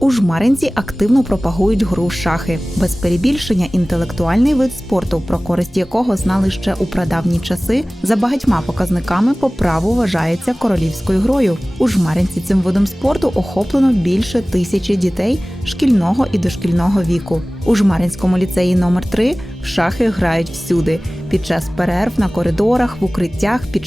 У жмаринці активно пропагують гру шахи. Без перебільшення інтелектуальний вид спорту, про користь якого знали ще у прадавні часи, за багатьма показниками по праву вважається королівською грою. У жмаринці цим видом спорту охоплено більше тисячі дітей шкільного і дошкільного віку. У Жмаринському ліцеї номер 3 в шахи грають всюди: під час перерв на коридорах, в укриттях, під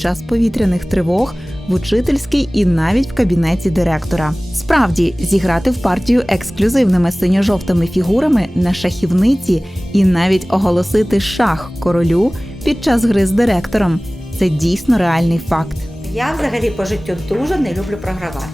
час повітряних тривог, в учительській і навіть в кабінеті директора. Справді, зіграти в партію ексклюзивними синьо-жовтими фігурами на шахівниці і навіть оголосити шах королю під час гри з директором це дійсно реальний факт. Я взагалі по життю дуже не люблю програвати.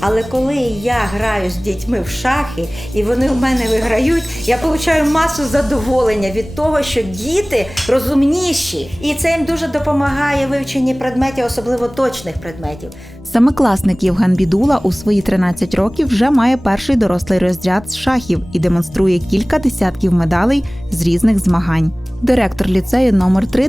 Але коли я граю з дітьми в шахи і вони в мене виграють, я отримую масу задоволення від того, що діти розумніші, і це їм дуже допомагає вивченні предметів, особливо точних предметів. Семикласник Євген Бідула у свої 13 років вже має перший дорослий розряд з шахів і демонструє кілька десятків медалей з різних змагань. Директор ліцею номер 3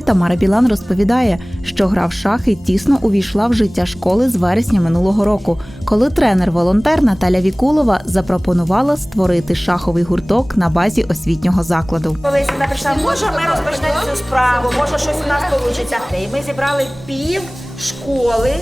Тамара Білан розповідає, що гра в шахи тісно увійшла в життя школи з вересня минулого року, коли тренер-волонтер Наталя Вікулова запропонувала створити шаховий гурток на базі освітнього закладу. Колись вона прийшла, може, ми розпочнемо цю справу, може щось у нас вийде. І ми зібрали пів школи.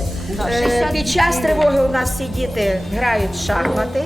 Е, Під час тривоги у нас всі діти грають в шахмати.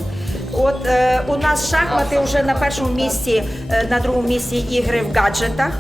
От е, у нас шахмати вже на першому місці, е, на другому місці ігри в гаджетах,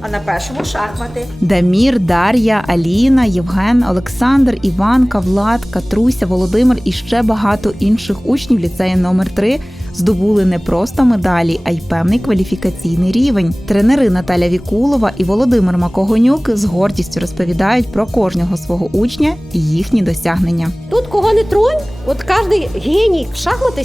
а на першому шахмати. Дамір, Дар'я, Аліна, Євген, Олександр, Іванка, Влад, Катруся, Володимир і ще багато інших учнів ліцею номер 3 здобули не просто медалі, а й певний кваліфікаційний рівень. Тренери Наталя Вікулова і Володимир Макогонюк з гордістю розповідають про кожного свого учня і їхні досягнення. Тут кого не тронь, от кожен геній в шахмати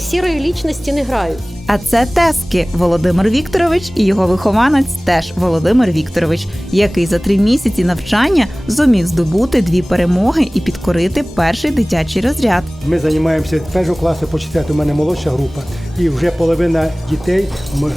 сірої лічності не грають. А це Тески Володимир Вікторович і його вихованець теж Володимир Вікторович, який за три місяці навчання зумів здобути дві перемоги і підкорити перший дитячий розряд. Ми займаємося з першого класу по четверту, у мене молодша група. І вже половина дітей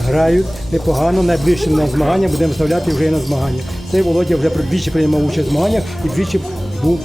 грають непогано. Найближче на змагання будемо виставляти вже і на змагання. Цей Володя вже двічі приймав участь в змаганнях і двічі був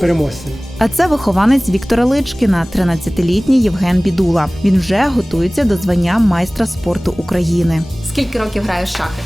переможцем. А це вихованець Віктора Личкіна, 13-літній Євген Бідула. Він вже готується до звання майстра спорту України. Скільки років граєш в шахи?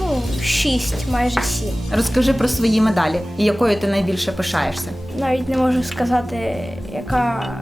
Ну, шість, майже сім. Розкажи про свої медалі і якою ти найбільше пишаєшся. Навіть не можу сказати, яка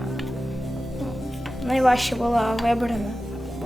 ну, найважча була вибрана.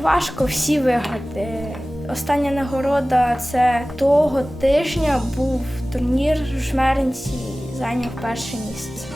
Важко всі виграти. Остання нагорода це того тижня був турнір в Жмеринці, зайняв перше місце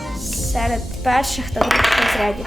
серед перших та других розрядів.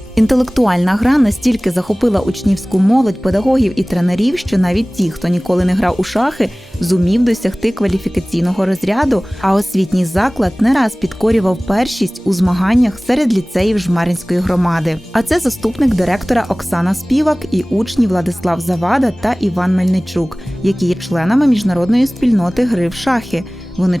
Інтелектуальна гра настільки захопила учнівську молодь, педагогів і тренерів, що навіть ті, хто ніколи не грав у шахи, зумів досягти кваліфікаційного розряду. А освітній заклад не раз підкорював першість у змаганнях серед ліцеїв Жмаринської громади. А це заступник директора Оксана Співак і учні Владислав Завада та Іван Мельничук, які є членами міжнародної спільноти гри в шахи. Вони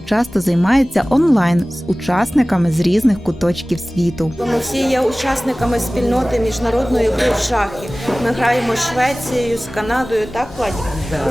часто займаються онлайн з учасниками з різних куточків світу. Ми всі є учасниками спільноти міжнародної гри в шахи. Ми граємо з Швецією, з Канадою, так Владі?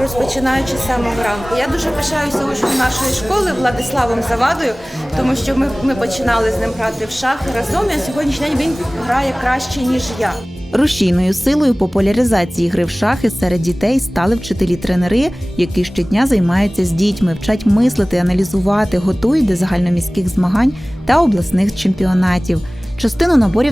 Розпочинаючи з самого ранку. Я дуже пишаюся учнем нашої школи Владиславом Завадою, тому що ми, ми починали з ним грати в шахи разом. І сьогоднішній день він грає краще ніж я. Рушійною силою популяризації гри в шахи серед дітей стали вчителі-тренери, які щодня займаються з дітьми, вчать мислити, аналізувати, готують до загальноміських змагань та обласних чемпіонатів. Частину наборів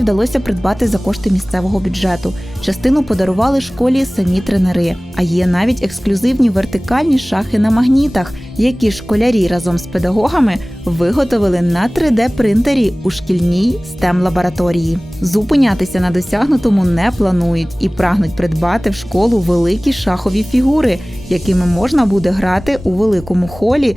вдалося придбати за кошти місцевого бюджету. Частину подарували школі самі тренери. А є навіть ексклюзивні вертикальні шахи на магнітах, які школярі разом з педагогами виготовили на 3D-принтері у шкільній stem лабораторії. Зупинятися на досягнутому не планують і прагнуть придбати в школу великі шахові фігури, якими можна буде грати у великому холі,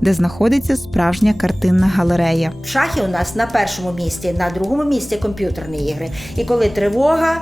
де знаходиться справжня картинна галерея. Шахи у нас на першому місці, на другому місці комп'ютерні ігри. І коли тривога.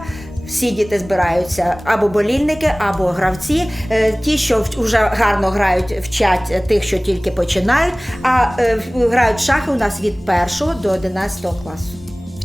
Всі діти збираються або болільники, або гравці. Е, Ті, що вже гарно грають, вчать тих, що тільки починають. А е, грають шахи у нас від 1 до 11 класу.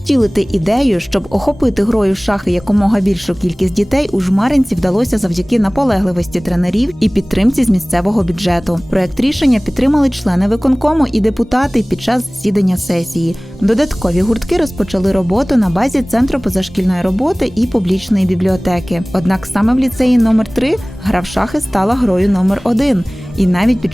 Втілити ідею, щоб охопити грою в шахи якомога більшу кількість дітей, у жмаринці вдалося завдяки наполегливості тренерів і підтримці з місцевого бюджету. Проект рішення підтримали члени виконкому і депутати під час засідання сесії. Додаткові гуртки розпочали роботу на базі центру позашкільної роботи і публічної бібліотеки. Однак саме в ліцеї номер 3 гра в шахи стала грою номер 1 І навіть під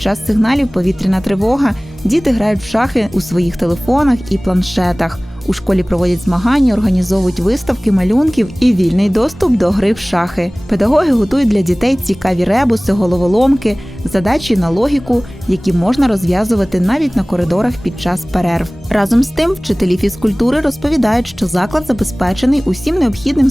час сигналів повітряна тривога діти грають в шахи у своїх телефонах і планшетах. У школі проводять змагання, організовують виставки малюнків і вільний доступ до гри в шахи. Педагоги готують для дітей цікаві ребуси, головоломки, задачі на логіку, які можна розв'язувати навіть на коридорах під час перерв. Разом з тим, вчителі фізкультури розповідають, що заклад забезпечений усім необхідним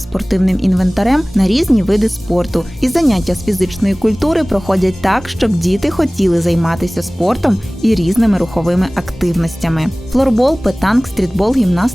спортивним інвентарем на різні види спорту, і заняття з фізичної культури проходять так, щоб діти хотіли займатися спортом і різними руховими активностями: флорбол, петанк, стрітбол, гімнастика,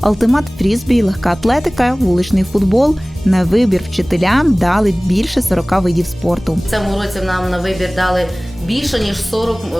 алтимат фрізбі, легка атлетика, вуличний футбол. На вибір вчителям дали більше 40 видів спорту. В цьому році нам на вибір дали більше ніж 40 е,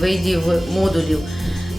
видів модулів.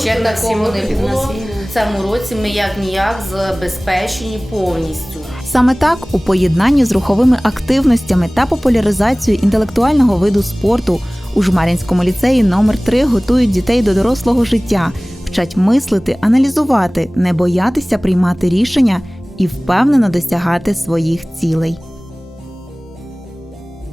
Ще такого не було. В цьому році ми як ніяк забезпечені повністю. Саме так, у поєднанні з руховими активностями та популяризацією інтелектуального виду спорту у Жмарінському ліцеї номер 3 готують дітей до дорослого життя, вчать мислити, аналізувати, не боятися приймати рішення і впевнено досягати своїх цілей.